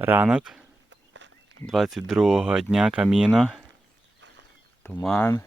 Ранок 22-го дня каміно. Туман,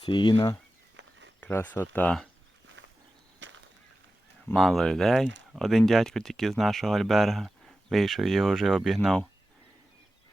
сіно, красота. Мало людей. Один дядько тільки з нашого альберга. Вийшов його вже обігнав.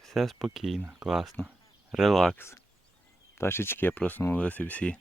Все спокійно, класно. Релакс. Пташечки проснулися всі.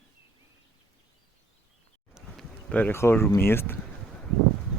Переходжу міст.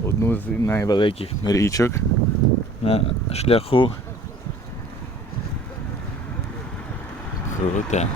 Одну з найвеликих річок на шляху. Круте.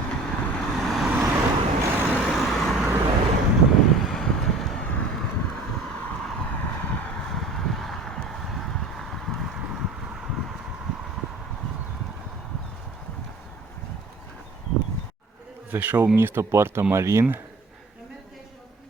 Зайшов в місто Порто Марін.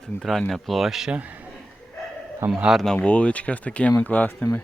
Центральна площа. Там гарна вуличка з такими класними,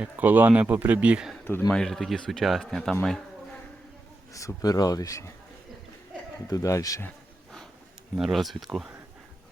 як колони по прибіг. Тут майже такі сучасні, а там май суперовіші. Іду далі на розвідку.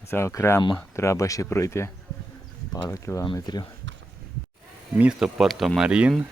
Це окремо, треба ще пройти пару кілометрів. Місто Порто Марін.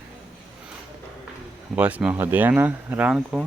Восьма година ранку.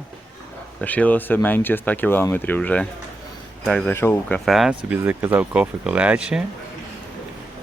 Лишилося менше 100 кілометрів вже. Так, зайшов у кафе, собі заказав кофе колечі,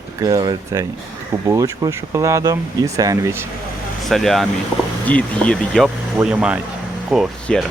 таке цей, таку булочку з шоколадом і сендвіч з салямі. Дід їде, йоп твою мать. Ко хера.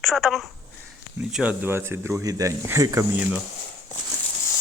Що там? Нічого, 22-й день каміно.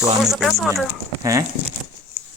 Будеш записувати? Ге?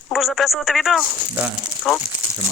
Будеш записувати відео? Да.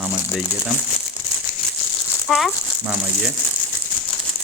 Мама де є там? м? Мама є?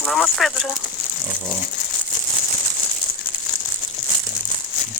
Мама спить вже. Ого.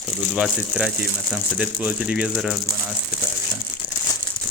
То до 23-ї вона там сидить коло телевізора, 12 перша.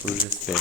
Уже спить.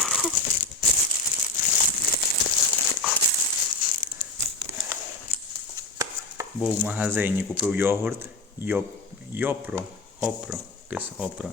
Був в магазині, купив йогурт. Йоп, йопро. Опро. Якийсь опро.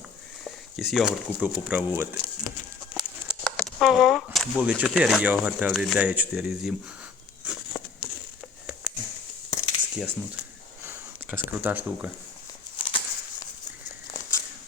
Якийсь йогурт купив попробувати. Угу. Були 4 йогурти, але де я 4 з'їм. Скиснуть. Така скрута штука.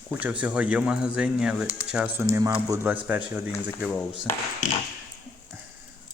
Куча всього є в магазині, але часу нема, бо 21 годині закривався.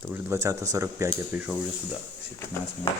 То вже 20.45 я прийшов вже сюди. Ще 15 минут.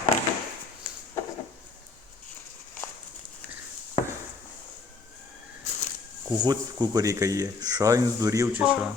Кугут кукуріка є. Що він здурів чи що?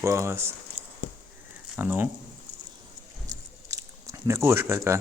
Когось. А ну. М'якушка така.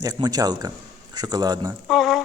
Як мочалка шоколадна. Угу.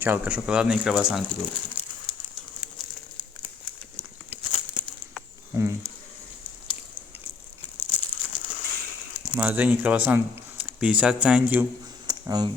Мочалка шоколадний кровасан купив. В магазині кровасан 50 центів. в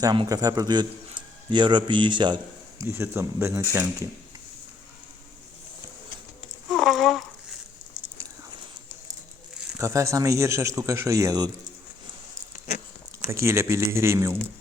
цьому кафе продають євро 50. І ще там без начинки. Кафе саме гірша штука, що є тут. Такі для пілігримів.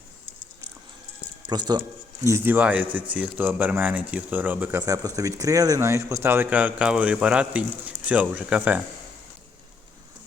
Просто і здіваються ці, хто бармени, ті, хто робить кафе. Просто відкрили, знаєш, поставили ка- кавовий апарат і все, вже кафе.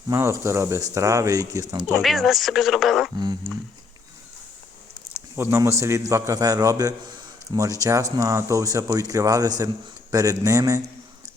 Мало хто робить страви, якісь там Ну, то. бізнес собі зробили. В одному селі два кафе роблять, може чесно, а то все повідкривалися перед ними.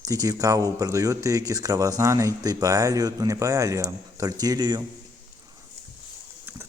Тільки каву продають, якісь кравасани, й паелію, ну не паелію, а тортілію.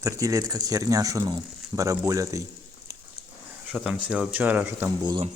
Тортілія така херня, що ну, барабулятий. Що там все вчора, що там було?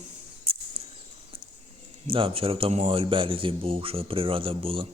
Да, вчора в тому Альберзі був, що природа була.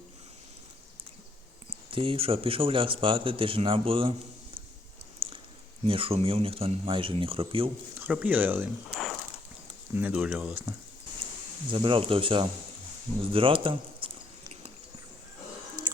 Ти що, пішов ляг спати, тишина була. Не шумів, ніхто майже не хропів. Хропіли, але не дуже голосно. Забрав то все з дрота,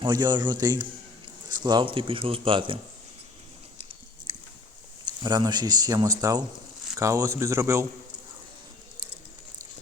одяжу ти, склав ти пішов спати. Рано 6-7 став, каву собі зробив,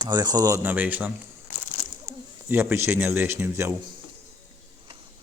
але холодна вийшла. Я печення лишнє взяв.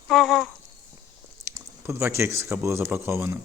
Угу. По два кексика було запаковано.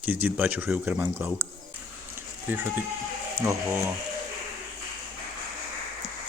Якийсь дід бачив, що я в карман клав. Ти що ти. Ого.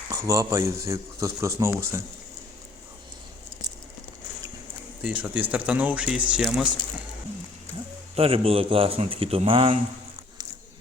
Хлопає, як хтось проснувся. Ти що, ти стартанув із чимось? Теж було класно, такий туман.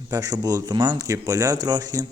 Перше було туманки, поля трохи.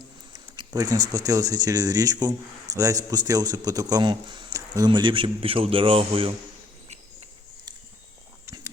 Потім спустилися через річку. Ледь спустився по такому. Думаю, ліпше б пішов дорогою.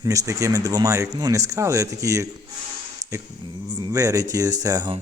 Між такими двома, як, ну не скали, а такі, як, як вириті з цього.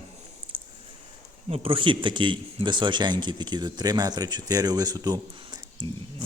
Ну, прохід такий височенький, такий, до 3 метри 4 у висоту.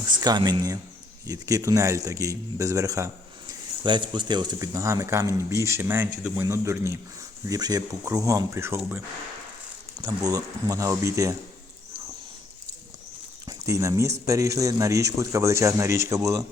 З камені. І такий тунель такий, без верха. Ледь спустився під ногами камінь більше, менше, думаю, ну дурні. Ліпше я б кругом прийшов би. Там було, можна обійти. Ті на міст перейшли, на річку, така величезна річка була.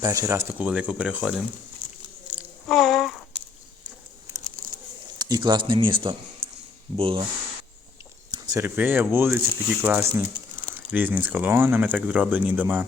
Перший раз таку велику переходимо. І класне місто було. Церкви, вулиці такі класні, різні з колонами так зроблені дома.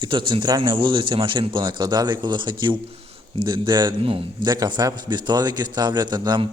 І то центральна вулиця машин понакладали, коли хотів, де, ну, де кафе, собі столики ставлять, а там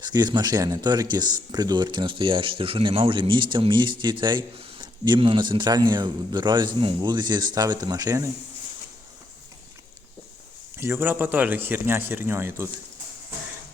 скрізь машини. Теж якісь придурки настоящі, що нема вже місця в місті цей. Іменно на центральній дорозі, ну, вулиці ставити машини. Європа теж херня херньою тут.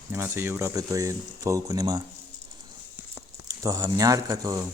Нема цієї Європи, то і толку нема. То гамнярка, то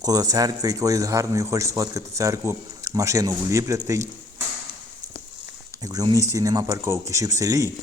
коло церкви якоїсь гарної хочеш сфоткати церкву, машину вліплять. Як вже в місті нема парковки, ще в селі.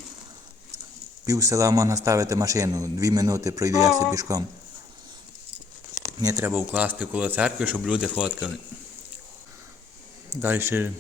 Пів села можна ставити машину, дві минути пройдеться пішком. Мені треба вкласти коло церкви, щоб люди фоткали. Далі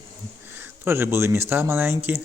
теж були міста маленькі.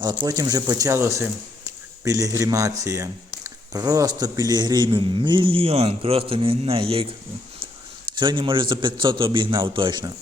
А потім вже почалося пілігримація. Просто пілігримів мільйон, просто не знаю, як. Сьогодні, може, за 500 обігнав точно.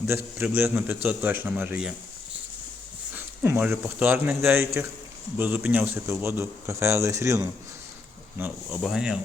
Десь приблизно 500 точно може є. Ну, може повторних деяких, бо зупинявся пив воду в кафе, але все рівно. Ну, обганяв.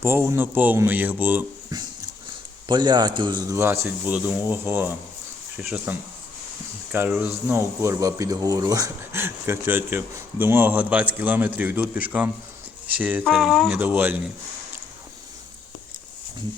Повно-повно їх було. Поляків з 20 було, думав, ого, ще щось там. Кажу, знов корба під гору. Думав, 20 кілометрів йдуть пішком, ще недовольні.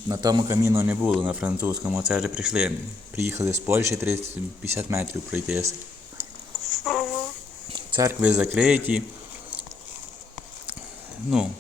На тому каміну не було на французькому, це вже прийшли. Приїхали з Польщі 30-50 метрів пройтися. Угу. Церкви закриті. Ну,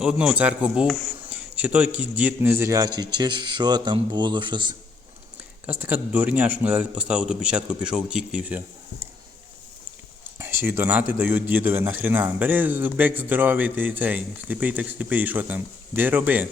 одну церкву був, чи то якийсь дід незрячий, чи що там було, щось. Якась така дурня, що я поставив ту печатку, пішов втік і все. Ще й донати дають дідові нахрена. Бери бек здоровий, ти цей, сліпий так сліпий, що там. Де роби?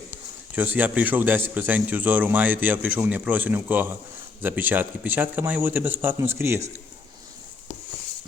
Щось я прийшов 10% зору маєте, я прийшов не просю ні в кого за печатки. Печатка має бути безплатно скрізь.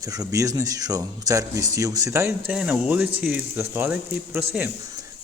Це що бізнес, що в церкві сів, сідай на вулиці, за столик і проси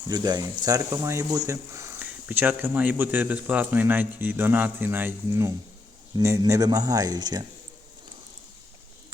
людей. Церква має бути, печатка має бути безплатною, навіть і донат, і навіть ну, не, не вимагаючи.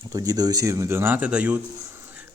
То дідові всі донати дають,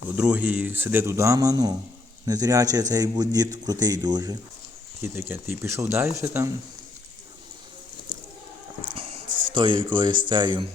другий сидить вдома, ну, незрячий цей дід крутий дуже. І таке. Ти пішов далі там. З тою якоюсь цією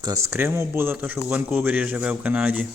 яка з Криму була, то що в Ванкувері живе в Канаді.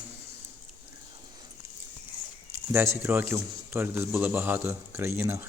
10 років, теж десь було багато в країнах.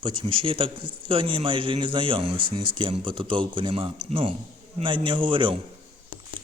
Потім ще так сьогодні майже не знайомився ні з ким, бо то толку нема. Ну, навіть не говорив.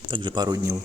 Так же пару днів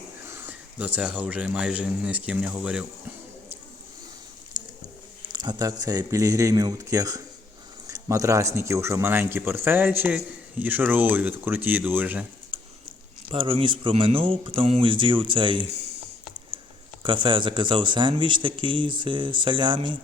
до цього вже майже ні з ким не говорив. А так це пілігримів таких матрасників, що маленький портфельчик і шурують, круті дуже. Пару місць проминув, потім з'їв цей кафе заказав сендвіч такий з салямі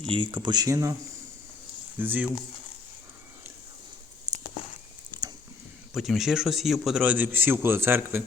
і капучино з'їв. Потім ще щось їв по дорозі, сів коло церкви.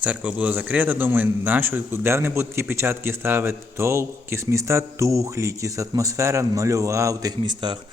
Церква була закрита, думаю, нащо, де вони будуть ті печатки ставити, толк, якісь міста тухлі, якісь атмосфера нульова в тих містах.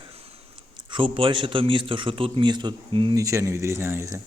Що в Польщі то місто, що тут місто, нічого не відрізняється.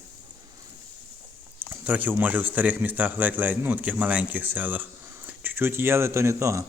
Трохи, може, в старих містах ледь-ледь, ну, в таких маленьких селах. Чуть-чуть є, то не то.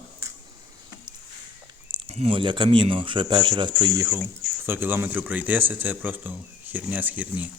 Ну, для каміну, що я перший раз проїхав. 100 кілометрів пройтися, це просто херня з херні.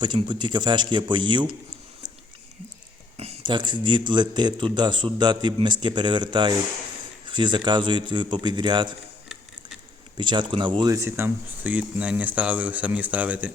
Потім по ті кафешки я поїв. Так дід летить туди-сюди, ті миски перевертають. Всі заказують попідряд. Печатку на вулиці там стоїть, не, ставив, самі ставити.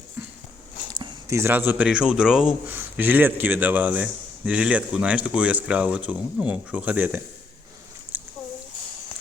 Ти зразу перейшов дорогу, жилетки видавали. Жилетку, знаєш, таку яскраву цю, ну, що ходити.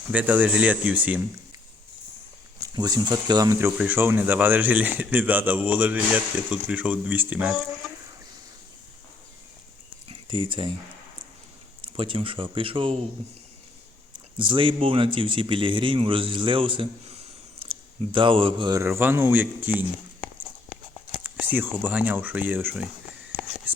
Видали жилетки всім. 800 кілометрів прийшов, не давали жилетки, не дата було жилетки, тут прийшов 200 метрів. Ти цей. Потім що, пішов. Злий був на ті всі пілігрім, розізлився, дав, рванув як кінь. Всіх обганяв, що є, що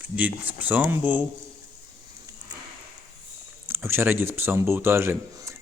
Дід з псом був. Вчора дід з псом був теж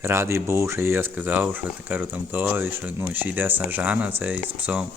радий був, що я сказав, що ти кажу там то, і що ну, ще йде сажана цей з псом.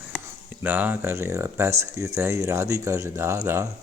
Да, каже, пес цей радий, каже, да, да.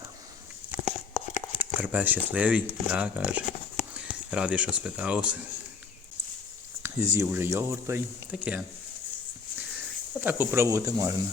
Каже, пес щасливий, да, каже. Радий, що спитався. З'їв вже йогурт. Таке. Отак попробувати можна.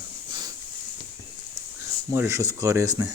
Може щось корисне.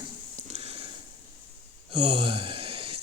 Ой,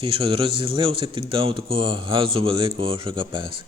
ти що, розізлився, ти дав такого газу великого, що капець.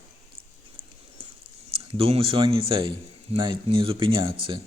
Думаю, сьогодні цей, навіть не зупинятися.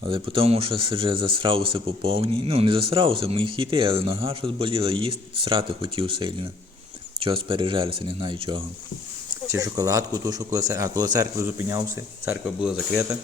Але по тому, що вже засрався по повній. Ну, не засрався, міг йти, але нога щось боліла, їсти, срати хотів сильно. Чогось пережерся, не знаю чого. Чи шоколадку, ту, що коло. А, коло церкви зупинявся, церква була закрита.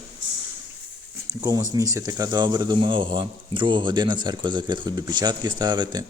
В якомусь місці така добре, думаю, ого, друга година церква закрита, хоч би печатки ставити.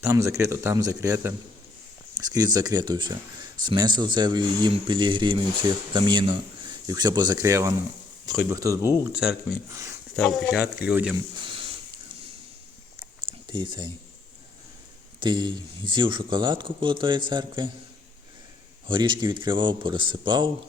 Там закрито, там закрито. Скрізь закрито все. Смисл це їм пілігримів, цих каміно, і все позакривано. Хоч би хтось був у церкві, став печатки людям. Ти цей. Ти з'їв шоколадку коло тої церкви, горішки відкривав, порозсипав.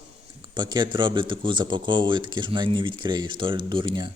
Пакет роблять таку запаковую, таке, що навіть не відкриєш, то дурня.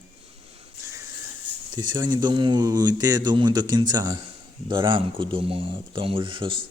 Ти сьогодні думав, йти, думаю, до кінця, до ранку, думаю, а потім вже щось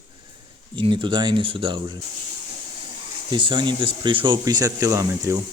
і не туди, і не сюди вже. Ти сьогодні десь пройшов 50 кілометрів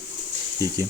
тільки.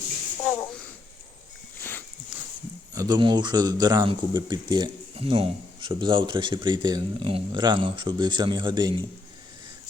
А думав, що до ранку би піти. Ну, щоб завтра ще прийти. Ну, рано, щоб в 7 годині.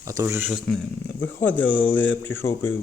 А то вже щось не виходило, але я прийшов би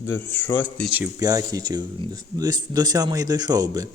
до 6 чи в 5, чи десь до 7 дійшов би.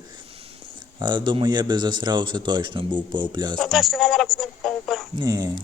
Але думаю, я би засрався точно був по Ну пляску. точно вам рок знову повбив. Ні.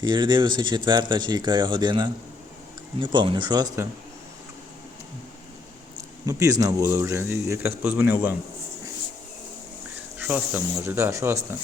Ти ж дивився четверта чи яка я година? Не пам'ятаю, шоста. Ну пізно було вже, якраз позвонив вам. Шоста може, так, да, шоста.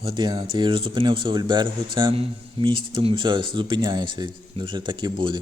Година. Ти ж зупинився в Альбергу в цьому місті, тому все, зупиняєшся, вже так і буде.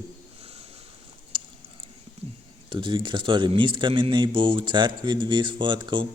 Тут якраз теж міст кам'яний був, церкві дві сфоткав.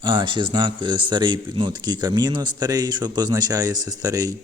А, ще знак е, старий, ну такий каміно старий, що позначається старий.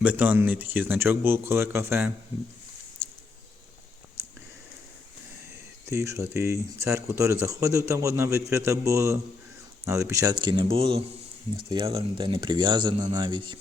Бетонний такий значок був коло кафе. Ти що, ти церкву теж заходив, там одна відкрита була, але печатки не було, не стояла ніде, не прив'язана навіть.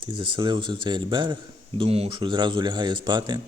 Ти заселився в цей альберг, думав, що зразу лягає спати.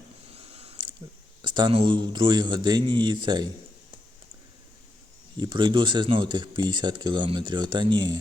Стану в другій годині і цей. І пройдуся знову тих 50 кілометрів. Та ні.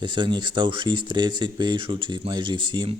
Я сьогодні їх став 6.30, вийшов, чи майже в 7.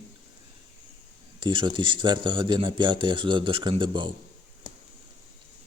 Ти що, ти четверта година, п'ята, я сюди дошкандибав.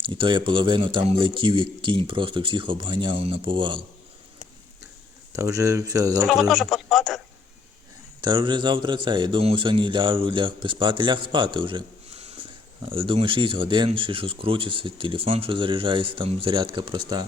І то я половину там летів, як кінь, просто всіх обганяв на повал. Та вже все, Треба завтра. дуже поспати. Та вже завтра це. Я думав, сьогодні ляжу, ляг спати, ляг спати вже. Але думаю, 6 годин, ще щось крутиться, телефон що заряджається, там зарядка проста.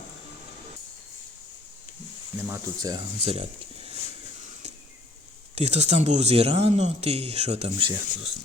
Нема тут цього зарядки. Ти хтось там був з Ірану, ти що там ще хтось?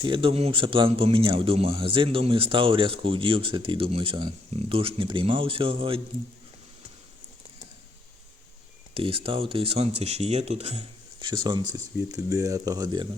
Ти я думав, все план поміняв. До магазин, думаю, став, різко вдівся, ти думаю, що душ не приймав сьогодні. Ти став, ти сонце ще є тут. Ще сонце світить 9 година.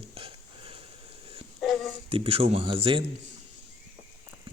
Ти пішов в магазин,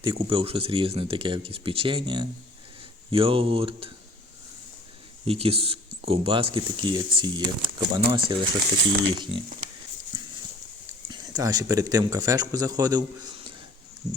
ти купив щось різне, таке якісь печення, йогурт, якісь ковбаски такі, як ці, як кабаносі, але щось таке їхнє. Та ще перед тим в кафешку заходив.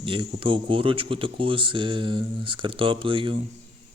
Я купив курочку таку з, е, з картоплею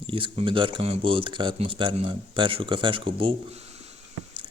І з помідорками була така атмосферна. Першу кафешку був.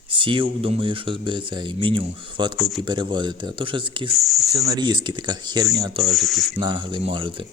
Сів, думаю, що би цей меню, сфоткав і переводити. А то щось все нарізки, така херня теж, якісь наглий можете.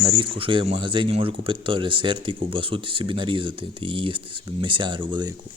Нарізку, що я в магазині можу купити теж сир і ковбасу ти собі нарізати, ти їсти собі месяру велику.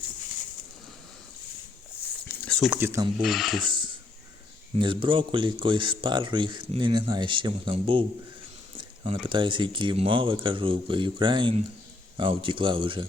Супки там був якийсь не з брокколі, якоїсь спаржу, їх не, не знаю, з чим там був. Вона питається, які мови, кажу, Ukraine, а втікла вже.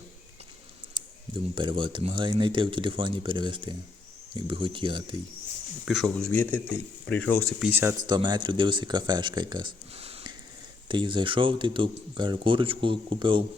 Думаю, переводити. Могла і знайти в телефоні перевести, якби хотіла. Ти пішов звідти, ти прийшов 50-100 метрів, дивився кафешка якась. Ти зайшов, ти ту кажу, курочку купив.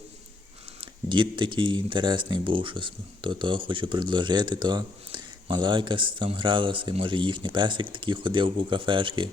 Дід такий інтересний був, щось то то хоче предложити, то мала якась там гралася, може їхній песик такий ходив по кафешки.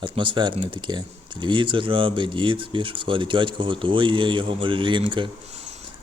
Атмосферне таке. Телевізор робить, дід собі сходить, тьотька готує, його може жінка.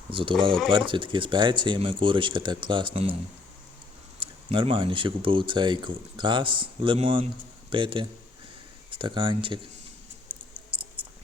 Зготувала порцію такі спеціями, курочка так класно, ну. Нормально, ще купив цей кас лимон пити, стаканчик.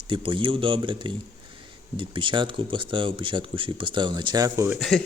Ти поїв добре, ти. Дід печатку поставив, печатку ще й поставив на чекове.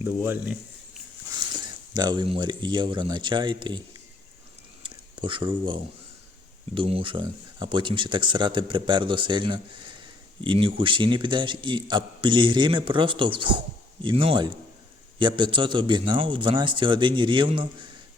Довольний. Дав йому євро на чай ти пошурував. Думав, що. А потім ще так срати приперло сильно. І ні в кущі не підеш, і... а пілігрими просто фух, і ноль. Я 500 обігнав в 12 годині рівно,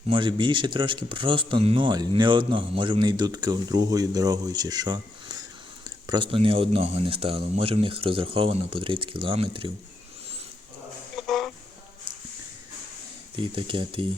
може більше трошки, просто ноль, не одного. Може вони йдуть другою дорогою чи що. Просто ні одного не стало. Може в них розраховано по 30 кілометрів. Ти таке, ти.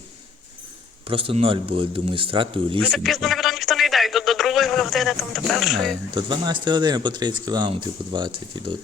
Просто ноль було, думаю, страти у лісі. так пізно, напевно, ніхто не йде. Йдуть до другої години, там до першої. А, До 12 години по 30 кілометрів, по 20 ідуть.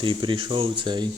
Ти прийшов цей.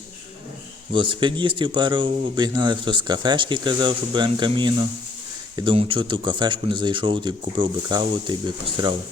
Велосипедістів пару обігнали, хтось з кафешки казав, що Бен Каміно. Я думав, що ти в кафешку не зайшов, ти б купив би каву, ти би посрав.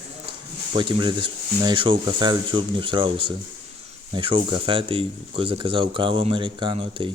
Потім вже десь знайшов кафе, відчув не всрався. Знайшов кафе, ти заказав каву американо, ти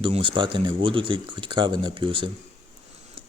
й думав, спати не буду, ти хоч кави нап'юся.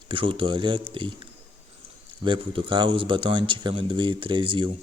Пішов в туалет і випив ту каву з батончиками, дві-три з'їв.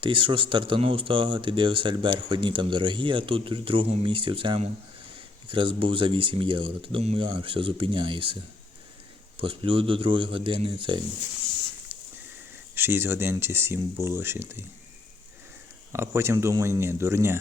Ти що стартанув з того, ти дивився Альберг, одні там дорогі, а тут в другому місці в цьому якраз був за 8 євро. Ти думаю, а все, зупиняюся. Посплю до другої години, це 6 годин чи 7 було ще ти. А потім думаю, ні, дурня.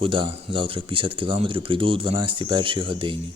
Куди? Завтра 50 кілометрів прийду о 12 першій годині.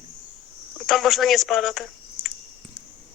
Там можна ніц падати.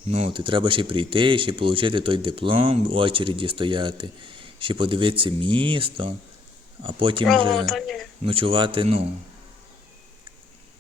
Ну, ти треба ще прийти, ще отримати той диплом, в очереді стояти, ще подивитися місто, а потім О, вже ночувати, ну.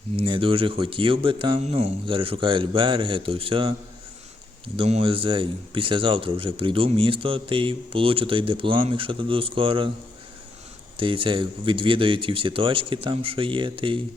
Не дуже хотів би там, ну, зараз шукаю альберги, то все. Думаю, післязавтра вже прийду в місто, й получу той диплом, якщо туди скоро. Й це відвідаю ті всі точки там, що є, й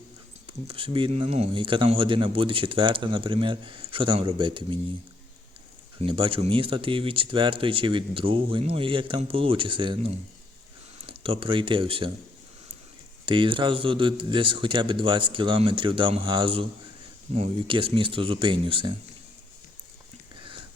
собі, ну, яка там година буде, четверта, наприклад, що там робити мені? Що не бачу міста ти від четвертої чи від другої, ну і як там вийде, ну, то пройти все. Ти зразу десь хоча б 20 кілометрів дам газу, ну, якесь місто зупинюся.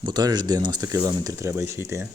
Бо теж 90 кілометрів треба ще йти.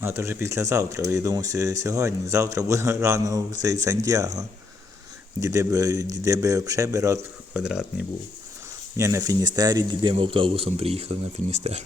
А то вже післязавтра, я думав сьогодні. Завтра буде рано в цей Сантьяго. Діде би, діде би взагалі рот квадратний був. Я на Фіністері, дідем автобусом приїхали на Фіністер.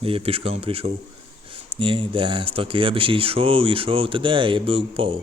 Я пішком прийшов. Ні, де, стоки, я би ще йшов, йшов, та де, я би впав.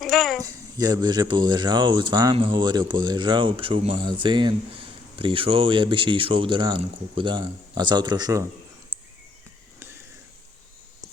Да. Я би вже полежав, з вами говорив, полежав, пішов в магазин, прийшов, я би ще йшов до ранку. Куди? А завтра що?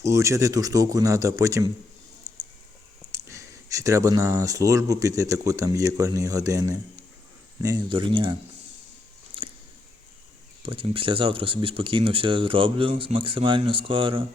Получити ту штуку треба, потім ще треба на службу піти, таку там є кожної години. Не, дурня. Потім післязавтра собі спокійно все зроблю максимально скоро.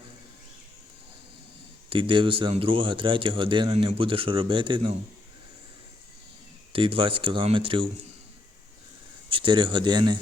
Ти дивишся там друга, третя година, не буде що робити, ну. Ти 20 кілометрів, 4 години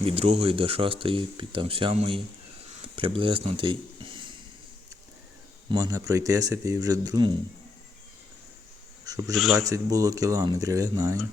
від другої до шостої, там сьомої, приблизно ти можна пройтися, ти вже ну, щоб вже 20 було кілометрів, я знаю.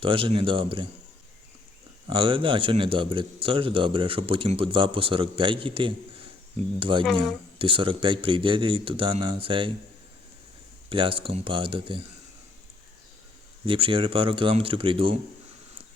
Теж недобре. Але так, да, що не добре? Теж добре, щоб потім по 2 по 45 йти два дня. Ти 45 прийдете і туди на цей пляском падати. Ліпше я вже пару кілометрів прийду,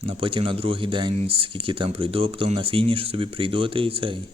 а потім на другий день скільки там прийду, а потім на фініш собі прийду і цей.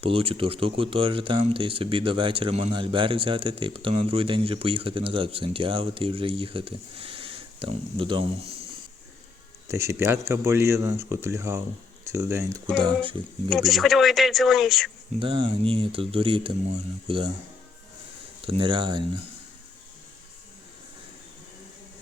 Получу ту штуку теж там, та й собі до вечора можна Альберг взяти, та й потім на другий день вже поїхати назад в Сантьяго, та й вже їхати там додому. Та ще п'ятка боліла, шкотульгав цілий день, куди ще? Ну, ти ж хотіла йти цілу ніч. Да, ні, тут дуріти можна куди. То нереально.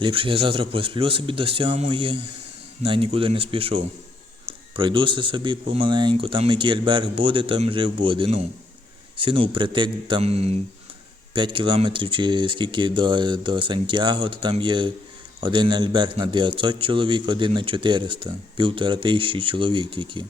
Ліпше я завтра посплю собі до сьомої, навіть нікуди не спішу. Пройдуся собі помаленьку, там який альберг буде, там жив буде. Ну, сіну притик там 5 кілометрів чи скільки до, до Сантьяго, то там є один альберг на 900 чоловік, один на 400. Півтора тисячі чоловік тільки.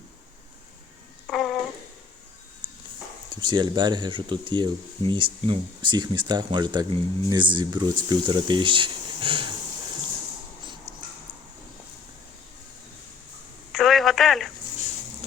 Всі альберги, що тут є в міст, ну, всіх містах, може так не зібруть з півтора тисячі. Цілий готель.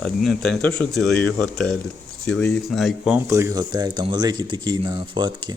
Не, та не то, що цілий готель, цілий навіть комплекс готель, там великий такий на фотки,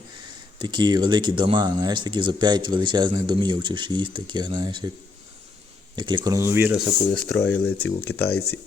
такі великі дома, знаєш, такі за п'ять величезних домів чи шість таких, знаєш, як, як для коронавірусу, коли строїли ці у китайці.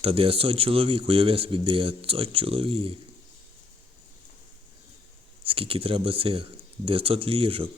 Та 900 чоловік, уяви собі 900 чоловік. Скільки треба цих? 900 ліжок.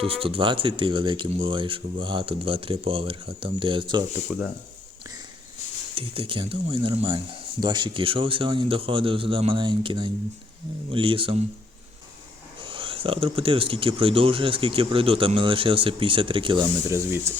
Тут 120 ти великим буває, що багато, 2-3 поверха, там 900, то куди? Ти таке, думаю, нормально. Дощик ішов сьогодні, доходив сюди маленький лісом. Завтра подивлюсь, скільки пройду вже, скільки пройду, там ми лишилося 53 кілометри звідси.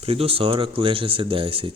Прийду 40, лишиться 10.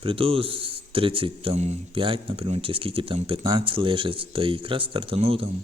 Прийду 35, наприклад, чи скільки там 15 лишиться, то якраз стартану там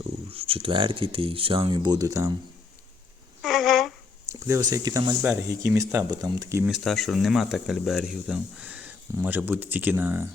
в четвертій, й в сьомій буду там. Угу. Подивися, які там альберги, які міста, бо там такі міста, що нема так альбергів. Там може бути тільки на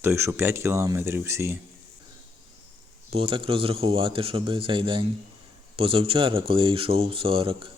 той, що 5 кілометрів всі. Було так розрахувати, щоб цей день. Позавчора, коли я йшов 40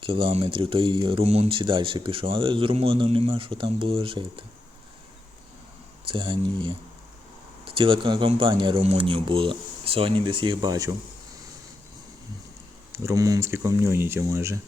кілометрів, то і румун ще далі пішов, але з румуном нема що там було жити. Циганіє. Компанія румунів була. Сьогодні десь їх бачив. Румунське ком'юніті може.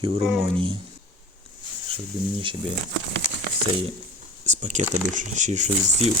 Пів Румунії. Щоб би мені ще би з пакета би ще- щось з'їв,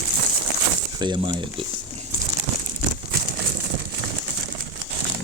що я маю тут.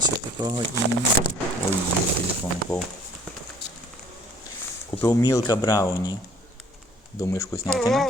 Ще такого і нема. Ой, телефон впав. Купив мілка брауні. Думаєш, вкуснятина?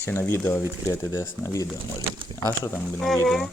Ще на відео відкрити десь на відео може відкрити. А що там буде на відео?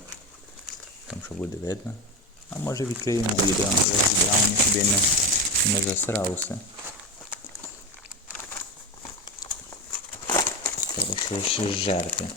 Там що буде видно? А може відкриємо відео, бо брауні собі не, не засрався. Треба щось ще жерти.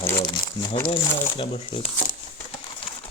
Голодний. Не голодний, але треба щось.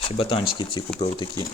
Ще батончики ці купив такі.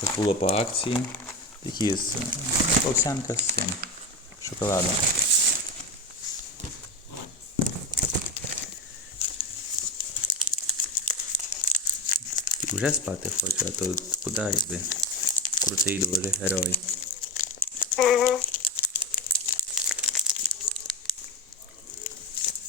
Це було по акції. Такі з е, овсянка з цим шоколадом. Вже спати хочу, а то куди якби крутий дуже герой. Угу.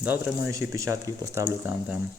Завтра може ще печатки поставлю там, там.